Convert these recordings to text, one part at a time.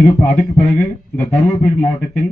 இது அதுக்கு பிறகு இந்த தருமபுரி மாவட்டத்தின்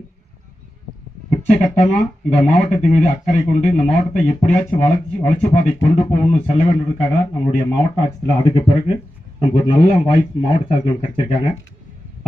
உச்சகட்டமா இந்த மாவட்டத்தின் மீது அக்கறை கொண்டு இந்த மாவட்டத்தை எப்படியாச்சும் வளர்ச்சி வளர்ச்சி பாதை கொண்டு போகணும்னு செல்ல வேண்டியதுக்காக நம்மளுடைய மாவட்ட ஆட்சியத்தில் அதுக்கு பிறகு நமக்கு ஒரு நல்ல வாய்ப்பு மாவட்ட சார்பில் கிடைச்சிருக்காங்க.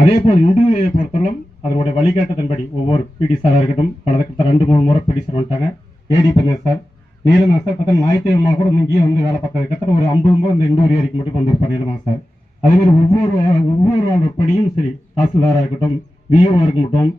அதே போல் இந்துவையை பொறுத்தவரைக்கும் அதனுடைய வழிகாட்டுதன்படி ஒவ்வொரு பிடி சாராக இருக்கட்டும் பல ரெண்டு மூணு முறை பிடி சார் வந்துட்டாங்க. ஏடி பண்ண சார் நீலமா சார் பார்த்தா ஞாயிற்றுக்கிழமை கூட இங்கேயே வந்து வேலை பார்த்தது. கிட்டத்தட்ட ஒரு ஐம்பது முறை இந்த இண்டூர் ஏரிக்கு மட்டும் வந்திருப்பார் நீலமா சார். அதே மாதிரி ஒவ்வொரு ஒவ்வொரு ஆளோட சரி தாசில்தாராக இருக்கட்டும் விஓ இருக்கட்டும்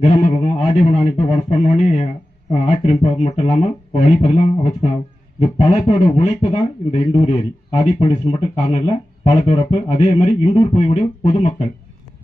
கிராம இருக்கட்டும் ஆடியோ அனுப்பி பண்ணோடனே ஆக்கிரமிப்பு மட்டும் இல்லாமல் வழிப்பதெல்லாம் அமைச்சுக்கலாம் இது பல பேரோட உழைப்பு தான் இந்த இண்டூர் ஏரி. ஆதி பொலியூஷன் மட்டும் காரணம் இல்லை பல பேரப்பு அதே மாதிரி இண்டூர் பகுதியுடைய பொதுமக்கள்.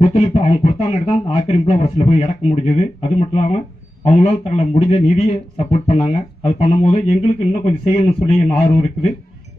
ஒத்துழைப்பு அவங்க கொடுத்தாங்க தான் ஆக்கிரமிப்புல ஒரு சில போய் இறக்க முடிஞ்சது. அது மட்டும் இல்லாமல் அவங்களால தங்களை முடிஞ்ச நிதியை சப்போர்ட் பண்ணாங்க. அது பண்ணும்போது எங்களுக்கு இன்னும் கொஞ்சம் செய்யணும்னு சொல்லி என் ஆர்வம் இருக்குது.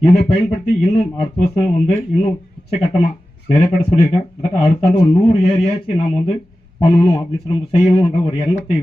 இதை பயன்படுத்தி இன்னும் அடுத்த வருஷம் வந்து இன்னும் உச்சகட்டமாக நிறைய பேர் சொல்லியிருக்கேன் கிட்டத்தட்ட அடுத்த ஆண்டு ஒரு நூறு ஏரியாச்சும் நாம் வந்து பண்ணணும் அப்படின்னு சொல்லி நம்ம செய்யணுன்ற ஒரு எண்ணத்தை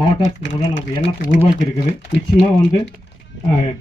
மாவட்ட ஆட்சியர் மூலம் நம்ம எண்ணத்தை உருவாக்கி இருக்குது நிச்சயமாக வந்து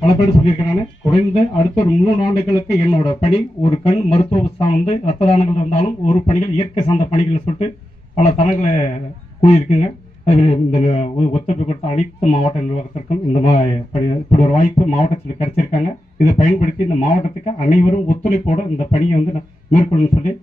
பல பேர் சொல்லியிருக்கிறாங்க. குறைந்த அடுத்த ஒரு மூணு ஆண்டுகளுக்கு என்னோட பணி ஒரு கண் மருத்துவ சார்ந்து ரத்த தானங்கள் இருந்தாலும் ஒரு பணிகள் இயற்கை சார்ந்த பணிகள்னு சொல்லிட்டு பல தரங்களை கூறியிருக்குங்க. அது இந்த ஒத்துழைப்பு கொடுத்த அனைத்து மாவட்ட நிர்வாகத்திற்கும் இந்த மாதிரி இப்படி ஒரு வாய்ப்பு மாவட்டத்தில் கிடைச்சிருக்காங்க. இதை பயன்படுத்தி இந்த மாவட்டத்துக்கு அனைவரும் ஒத்துழைப்போட இந்த பணியை வந்து நான் மேற்கொள்ளணும்னு சொல்லி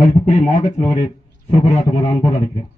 மதிப்புக்குரிய மாவட்டத்தில் ஒரு சூப்பராட்டம் ஒரு அன்போடு அழைக்கிறேன்.